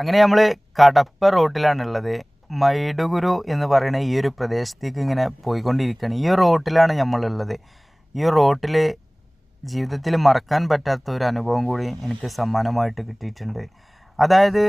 അങ്ങനെ നമ്മൾ കടപ്പ റോട്ടിലാണുള്ളത്. മൈഡുഗുരു എന്ന് പറയുന്ന ഈ ഒരു പ്രദേശത്തേക്ക് ഇങ്ങനെ പോയിക്കൊണ്ടിരിക്കുകയാണ് ഈ റോട്ടിലാണ് നമ്മളുള്ളത്. ഈ റോട്ടിൽ ജീവിതത്തിൽ മറക്കാൻ പറ്റാത്ത ഒരു അനുഭവം കൂടി എനിക്ക് സമ്മാനമായിട്ട് കിട്ടിയിട്ടുണ്ട്. അതായത്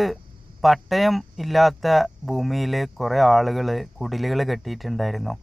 പട്ടയം ഇല്ലാത്ത ഭൂമിയിൽ കുറേ ആളുകൾ കുടിലുകൾ കെട്ടിയിട്ടുണ്ടായിരുന്നു.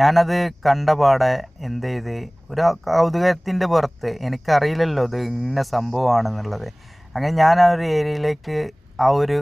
ഞാനത് കണ്ട പാടെ എന്ത് ചെയ്ത് ഒരു കൗതുകത്തിന്റെ പുറത്ത് എനിക്കറിയില്ലല്ലോ ഇത് ഇന്ന സംഭവമാണെന്നുള്ളത്. അങ്ങനെ ഞാൻ ആ ഒരു ഏരിയയിലേക്ക് ആ ഒരു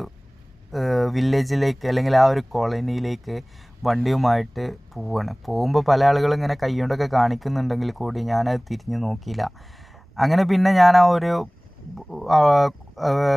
വില്ലേജിലേക്ക് അല്ലെങ്കിൽ ആ ഒരു കോളനിയിലേക്ക് വണ്ടിയുമായിട്ട് പോവുകയാണ് പോകുമ്പോൾ പല ആളുകളും ഇങ്ങനെ കൈകൊണ്ടൊക്കെ കാണിക്കുന്നുണ്ടെങ്കിൽ കൂടി ഞാനത് തിരിഞ്ഞു നോക്കിയില്ല. അങ്ങനെ പിന്നെ ഞാൻ ആ ഒരു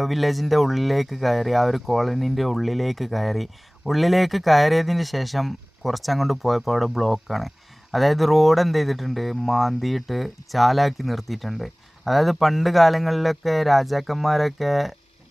വില്ലേജിന്റെ ഉള്ളിലേക്ക് കയറി ആ ഒരു കോളനീന്റെ ഉള്ളിലേക്ക് കയറി. ഉള്ളിലേക്ക് കയറിയതിന് ശേഷം കുറച്ചങ്ങോട്ട് പോയപ്പോൾ അവിടെ ബ്ലോക്കാണ്. അതായത് റോഡ് എന്ത് ചെയ്തിട്ടുണ്ട്? മാന്തിയിട്ട് ചാലാക്കി നിർത്തിയിട്ടുണ്ട്. അതായത് പണ്ട് കാലങ്ങളിലൊക്കെ രാജാക്കന്മാരൊക്കെ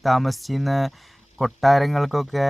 താമസിച്ചിരുന്ന കൊട്ടാരങ്ങൾക്കൊക്കെ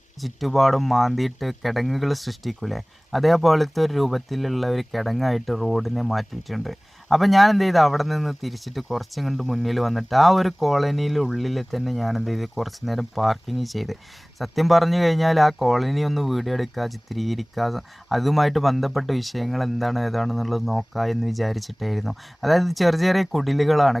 ചുറ്റുപാടും മാന്തിയിട്ട് കിടങ്ങുകൾ സൃഷ്ടിക്കൂലേ? അതേപോലത്തെ ഒരു രൂപത്തിലുള്ള ഒരു കിടങ്ങായിട്ട് റോഡിനെ മാറ്റിയിട്ടുണ്ട്. അപ്പം ഞാൻ എന്ത് ചെയ്തു? അവിടെ നിന്ന് തിരിച്ചിട്ട് കുറച്ചും കണ്ട് മുന്നിൽ വന്നിട്ട് ആ ഒരു കോളനിയിൽ ഉള്ളിൽ തന്നെ ഞാൻ എന്ത് ചെയ്ത്? കുറച്ച് നേരം പാർക്കിങ് ചെയ്ത്. സത്യം പറഞ്ഞു കഴിഞ്ഞാൽ ആ കോളനി ഒന്ന് വീഡിയോ എടുക്കുക ചിത്രീകരിക്കുക അതുമായിട്ട് ബന്ധപ്പെട്ട വിഷയങ്ങൾ എന്താണ് ഏതാണെന്നുള്ളത് നോക്കുക എന്ന് വിചാരിച്ചിട്ടായിരുന്നു. അതായത് ചെറിയ ചെറിയ കുടിലുകളാണ്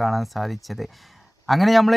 കാണാൻ സാധിച്ചത്. അങ്ങനെ നമ്മൾ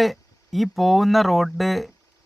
ഈ പോകുന്ന റോഡ്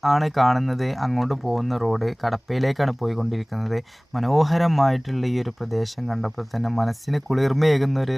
ആണ് കാണുന്നത്. അങ്ങോട്ട് പോകുന്ന റോഡ് കടപ്പയിലേക്കാണ് പോയിക്കൊണ്ടിരിക്കുന്നത്. മനോഹരമായിട്ടുള്ള ഈ ഒരു പ്രദേശം കണ്ടപ്പോൾ തന്നെ മനസ്സിന് കുളിർമയേകുന്ന ഒരു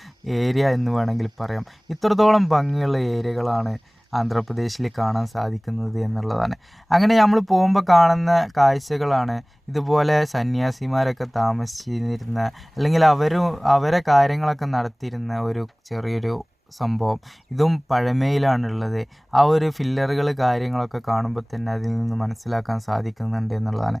ഏരിയ എന്ന് വേണമെങ്കിൽ പറയാം. ഇത്രത്തോളം ഭംഗിയുള്ള ഏരിയകളാണ് ആന്ധ്രാപ്രദേശിൽ കാണാൻ സാധിക്കുന്നത് എന്നുള്ളതാണ്. അങ്ങനെ നമ്മൾ പോകുമ്പോൾ കാണുന്ന കാഴ്ചകളാണ്. ഇതുപോലെ സന്യാസിമാരൊക്കെ താമസിച്ചിരുന്ന അല്ലെങ്കിൽ അവരും അവരെ കാര്യങ്ങളൊക്കെ നടത്തിയിരുന്ന ഒരു ചെറിയൊരു സംഭവം. ഇതും പഴമയിലാണുള്ളത്. ആ ഒരു ഫില്ലറുകൾ കാര്യങ്ങളൊക്കെ കാണുമ്പോൾ തന്നെ അതിൽ നിന്ന് മനസ്സിലാക്കാൻ സാധിക്കുന്നുണ്ട് എന്നുള്ളതാണ്.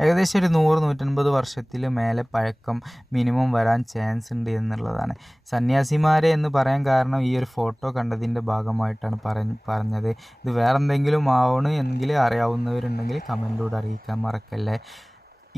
ഏകദേശം ഒരു നൂറ് നൂറ്റൻപത് വർഷത്തിൽ മേലെ പഴക്കം മിനിമം വരാൻ ചാൻസ് ഉണ്ട് എന്നുള്ളതാണ്. സന്യാസിമാരെ എന്ന് പറയാൻ കാരണം ഈ ഒരു ഫോട്ടോ കണ്ടതിന്റെ ഭാഗമായിട്ടാണ് പറഞ്ഞ് പറഞ്ഞത്. ഇത് വേറെന്തെങ്കിലും ആവണം എങ്കിൽ അറിയാവുന്നവരുണ്ടെങ്കിൽ കമന്റിലൂടെ അറിയിക്കാൻ മറക്കല്ലേ?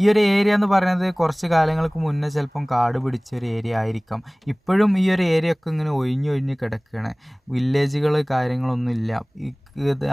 ഈ ഒരു ഏരിയ എന്ന് പറയുന്നത് കുറച്ച് കാലങ്ങൾക്ക് മുന്നേ ചിലപ്പം കാട് പിടിച്ച ഒരു ഏരിയ ആയിരിക്കാം. ഇപ്പോഴും ഈ ഒരു ഏരിയ ഒക്കെ ഇങ്ങനെ ഒഴിഞ്ഞൊഴിഞ്ഞ് കിടക്കുകയാണ്. വില്ലേജുകൾ കാര്യങ്ങളൊന്നും ഇല്ല.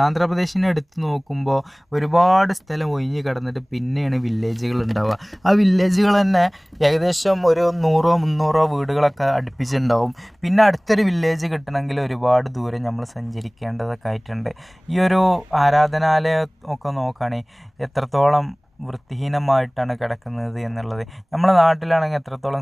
ആന്ധ്രാപ്രദേശിനെ എടുത്ത് നോക്കുമ്പോൾ ഒരുപാട് സ്ഥലം ഒഴിഞ്ഞ് കിടന്നിട്ട് പിന്നെയാണ് വില്ലേജുകൾ ഉണ്ടാവുക. ആ വില്ലേജുകൾ തന്നെ ഏകദേശം ഒരു നൂറോ മുന്നൂറോ വീടുകളൊക്കെ അടുപ്പിച്ചുണ്ടാവും പിന്നെ അടുത്തൊരു വില്ലേജ് കിട്ടണമെങ്കിൽ ഒരുപാട് ദൂരം നമ്മൾ സഞ്ചരിക്കേണ്ടതൊക്കെ ആയിട്ടുണ്ട്. ഈ ഒരു ആരാധനാലയം ഒക്കെ നോക്കുകയാണെങ്കിൽ എത്രത്തോളം വൃത്തിഹീനമായിട്ടാണ് കിടക്കുന്നത് എന്നുള്ളത്. നമ്മളെ നാട്ടിലാണെങ്കിൽ എത്രത്തോളം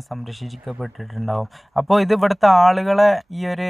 സംരക്ഷിക്കപ്പെട്ടിട്ടുണ്ടാവും. അപ്പോൾ ഇത് ഇവിടുത്തെ ആളുകളെ ഈ ഒരു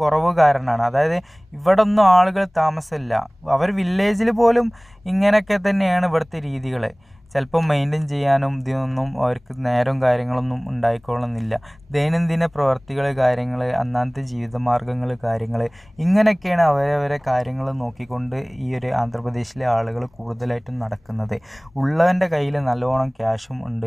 കുറവ് കാരണമാണ്. അതായത് ഇവിടെ ഒന്നും ആളുകൾ താമസമില്ല. അവർ വില്ലേജിൽ പോലും ഇങ്ങനെയൊക്കെ തന്നെയാണ് ഇവിടുത്തെ രീതികൾ ചിലപ്പോൾ മെയിന്റെയിൻ ചെയ്യാനും ഇതിനൊന്നും അവർക്ക് നേരവും കാര്യങ്ങളൊന്നും ഉണ്ടായിക്കൊള്ളുന്നില്ല. ദൈനംദിന പ്രവർത്തികൾ കാര്യങ്ങൾ അന്നാമത്തെ ജീവിതമാർഗങ്ങൾ കാര്യങ്ങൾ ഇങ്ങനെയൊക്കെയാണ് അവരവരെ കാര്യങ്ങൾ നോക്കിക്കൊണ്ട് ഈ ഒരു ആന്ധ്രാപ്രദേശിലെ ആളുകൾ കൂടുതലായിട്ടും നടക്കുന്നത്. ഉള്ളവന്റെ കയ്യിൽ നല്ലോണം ക്യാഷും ഉണ്ട്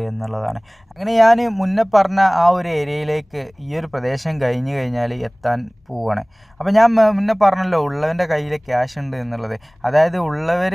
എന്നുള്ളതാണ്. അങ്ങനെ ഞാൻ മുന്നേ പറഞ്ഞ ആ ഒരു ഏരിയയിലേക്ക് ഈ ഒരു പ്രദേശം കഴിഞ്ഞ് കഴിഞ്ഞാൽ എത്താൻ പോവുകയാണ് അപ്പോൾ ഞാൻ മുന്നേ പറഞ്ഞല്ലോ ഉള്ളവന്റെ കയ്യിൽ ക്യാഷ് ഉണ്ട് എന്നുള്ളത്. അതായത് ഉള്ളവർ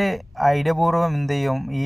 ഐഡിയപൂർവം എന്ത് ചെയ്യും? ഈ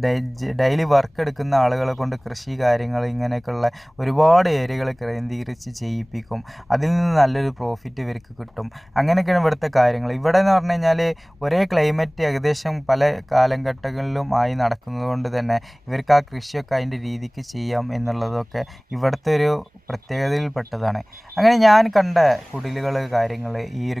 ഡെയിലി വർക്ക് എടുക്കുന്ന ആളുകളെ കൊണ്ട് കൃഷി കാര്യങ്ങൾ ഇങ്ങനെയൊക്കെയുള്ള ഒരുപാട് ഏരിയകൾ കേന്ദ്രീകരിച്ച് ചെയ്യിപ്പിക്കും. അതിൽ നിന്ന് നല്ലൊരു പ്രോഫിറ്റ് ഇവർക്ക് കിട്ടും. അങ്ങനെയൊക്കെയാണ് ഇവിടുത്തെ കാര്യങ്ങൾ. ഇവിടെ എന്ന് പറഞ്ഞു കഴിഞ്ഞാൽ ഒരേ ക്ലൈമറ്റ് ഏകദേശം പല കാലഘട്ടങ്ങളിലും ആയി നടക്കുന്നത് കൊണ്ട് തന്നെ ഇവർക്ക് ആ കൃഷിയൊക്കെ അതിന്റെ രീതിക്ക് ചെയ്യാം എന്നുള്ളതൊക്കെ ഇവിടുത്തെ ഒരു പ്രത്യേകതയിൽപ്പെട്ടതാണ്. അങ്ങനെ ഞാൻ കണ്ട കുടിലുകൾ കാര്യങ്ങൾ ഈ ഒരു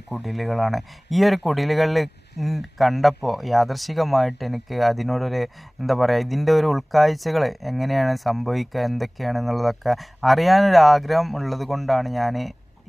കുടിലുകളാണ്. ഈ ഒരു കുടിലുകളിൽ കണ്ടപ്പോൾ യാദർശികമായിട്ട് എനിക്ക് അതിനോടൊരു എന്താ പറയുക ഇതിന്റെ ഒരു ഉൾക്കാഴ്ചകൾ എങ്ങനെയാണ് സംഭവിക്കുക എന്തൊക്കെയാണ് എന്നുള്ളതൊക്കെ അറിയാനൊരു ആഗ്രഹം ഉള്ളത് കൊണ്ടാണ് ഞാൻ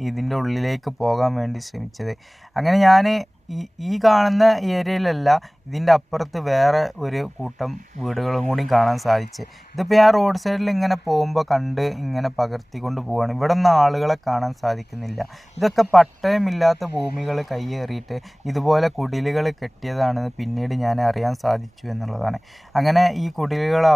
ഇതിന്റെ ഉള്ളിലേക്ക് പോകാൻ വേണ്ടി ശ്രമിച്ചത്. അങ്ങനെ ഞാൻ ഈ ഈ കാണുന്ന ഏരിയയിലല്ല ഇതിന്റെ അപ്പുറത്ത് വേറെ ഒരു കൂട്ടം വീടുകളും കൂടി കാണാൻ സാധിച്ച്. ഇതിപ്പോൾ ഞാൻ റോഡ് സൈഡിൽ ഇങ്ങനെ പോകുമ്പോൾ കണ്ട് ഇങ്ങനെ പകർത്തിക്കൊണ്ട് പോവാണ്. ഇവിടെ ഒന്നും ആളുകളെ കാണാൻ സാധിക്കുന്നില്ല. ഇതൊക്കെ പട്ടയമില്ലാത്ത ഭൂമികൾ കയ്യേറിയിട്ട് ഇതുപോലെ കുടിലുകൾ കെട്ടിയതാണെന്ന് പിന്നീട് ഞാൻ അറിയാൻ സാധിച്ചു എന്നുള്ളതാണ്. അങ്ങനെ ഈ കുടിലുകളുടെ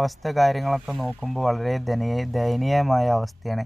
അവസ്ഥ കാര്യങ്ങളൊക്കെ നോക്കുമ്പോൾ വളരെ ദയനീയ ദയനീയമായ അവസ്ഥയാണ്.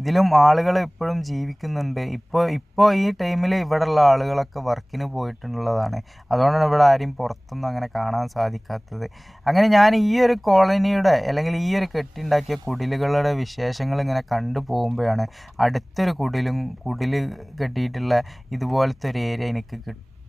ഇതിലും ആളുകൾ ഇപ്പോഴും ജീവിക്കുന്നുണ്ട്. ഇപ്പോൾ ഇപ്പോൾ ഈ ടൈമിൽ ഇവിടെയുള്ള ആളുകളൊക്കെ വർക്കിന് പോയിട്ടുള്ളതാണ്. അതുകൊണ്ടാണ് ഇവിടെ ആരെയും പുറത്തൊന്നും അങ്ങനെ കാണാൻ സാധിക്കാത്തത്. അങ്ങനെ ഞാൻ ഈ ഒരു കോളനിയുടെ അല്ലെങ്കിൽ ഈ ഒരു കെട്ടിണ്ടാക്കിയ കുടിലുകളുടെ വിശേഷങ്ങൾ ഇങ്ങനെ കണ്ടു പോകുമ്പോഴാണ് അടുത്തൊരു കുടിലും കുടിൽ കെട്ടിയിട്ടുള്ള ഇതുപോലത്തെ ഒരു ഏരിയ എനിക്ക്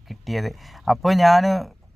കിട്ടിയത്. അപ്പോൾ ഞാൻ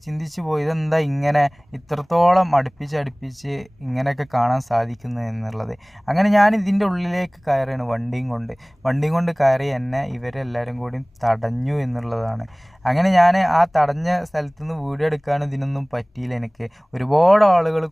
ചിന്തിച്ചു പോയി ഇതെന്താ ഇങ്ങനെ ഇത്രത്തോളം അടുപ്പിച്ച് അടുപ്പിച്ച് ഇങ്ങനെയൊക്കെ കാണാൻ സാധിക്കുന്നു എന്നുള്ളത്? അങ്ങനെ ഞാൻ ഇതിന്റെ ഉള്ളിലേക്ക് കയറുകയാണ് വണ്ടിയും കൊണ്ട്. വണ്ടിയും കൊണ്ട് കയറി എന്നെ ഇവരെല്ലാവരും കൂടി തടഞ്ഞു എന്നുള്ളതാണ്. അങ്ങനെ ഞാൻ ആ തടഞ്ഞ സ്ഥലത്തുനിന്ന് വീഡിയോ എടുക്കാനും ഇതിനൊന്നും പറ്റിയില്ല എനിക്ക്. ഒരുപാട് ആളുകൾ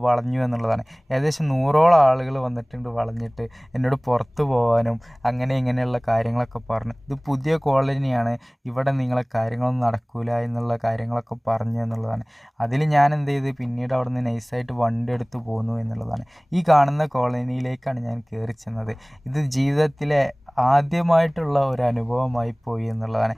വളഞ്ഞു എന്നുള്ളതാണ്. ഏകദേശം നൂറോളം ആളുകൾ വന്നിട്ടുണ്ട് വളഞ്ഞിട്ട് എന്നോട് പുറത്തു പോകാനും അങ്ങനെ ഇങ്ങനെയുള്ള കാര്യങ്ങളൊക്കെ പറഞ്ഞു. ഇത് പുതിയ കോളനിയാണ്. ഇവിടെ നിങ്ങളെ കാര്യങ്ങളൊന്നും നടക്കില്ല എന്നുള്ള കാര്യങ്ങളൊക്കെ പറഞ്ഞു എന്നുള്ളതാണ്. അതിൽ ഞാൻ എന്ത് ചെയ്ത്? പിന്നീട് അവിടെ നിന്ന് നൈസായിട്ട് വണ്ടി എടുത്ത് പോന്നു എന്നുള്ളതാണ്. ഈ കാണുന്ന കോളനിയിലേക്കാണ് ഞാൻ കയറി ചെന്നത്. ഇത് ജീവിതത്തിലെ ആദ്യമായിട്ടുള്ള ഒരു അനുഭവമായി പോയി എന്നുള്ളതാണ്.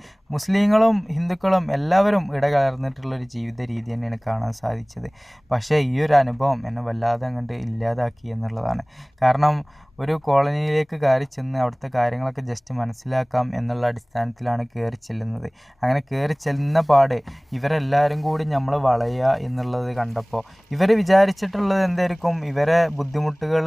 മുസ്ലിങ്ങളും ഹിന്ദുക്കളും എല്ലാവരും ഇടകലർന്നിട്ടുള്ള ഒരു ജീവിത രീതി തന്നെയാണ് കാണാൻ സാധിച്ചത്. പക്ഷേ ഈ ഒരു അനുഭവം എന്നെ വല്ലാതെ അങ്ങോട്ട് ഇല്ലാതാക്കി എന്നുള്ളതാണ്. കാരണം ഒരു കോളനിയിലേക്ക് കയറി ചെന്ന് അവിടുത്തെ കാര്യങ്ങളൊക്കെ ജസ്റ്റ് മനസ്സിലാക്കാം എന്നുള്ള അടിസ്ഥാനത്തിലാണ് കയറി ചെല്ലുന്നത്. അങ്ങനെ കയറി ചെല്ലുന്ന പാട് ഇവരെല്ലാവരും കൂടി നമ്മൾ വളയുക എന്നുള്ളത് കണ്ടപ്പോൾ ഇവർ വിചാരിച്ചിട്ടുള്ളത് എന്തായിരിക്കും? ഇവരെ ബുദ്ധിമുട്ടുകൾ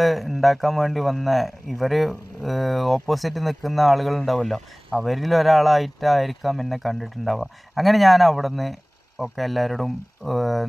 ഉണ്ടാക്കാൻ വേണ്ടി വന്ന ഇവർ ഓപ്പോസിറ്റ് നിൽക്കുന്ന ആളുകൾ ഉണ്ടാവുമല്ലോ അവരിൽ ഒരാളായിട്ടായിരിക്കാം എന്നെ കണ്ടിട്ടുണ്ടാവുക. അങ്ങനെ ഞാൻ അവിടെ നിന്ന് ഒക്കെ എല്ലാവരോടും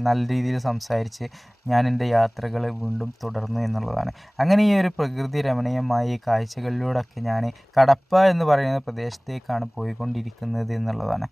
നല്ല രീതിയിൽ സംസാരിച്ച് ഞാൻ എന്റെ യാത്രകൾ വീണ്ടും തുടർന്നു എന്നുള്ളതാണ്. അങ്ങനെ ഈ ഒരു പ്രകൃതി രമണീയമായ ഈ കാഴ്ചകളിലൂടെയൊക്കെ ഞാൻ കടപ്പ എന്ന് പറയുന്ന പ്രദേശത്തേക്കാണ് പോയിക്കൊണ്ടിരിക്കുന്നത് എന്നുള്ളതാണ്.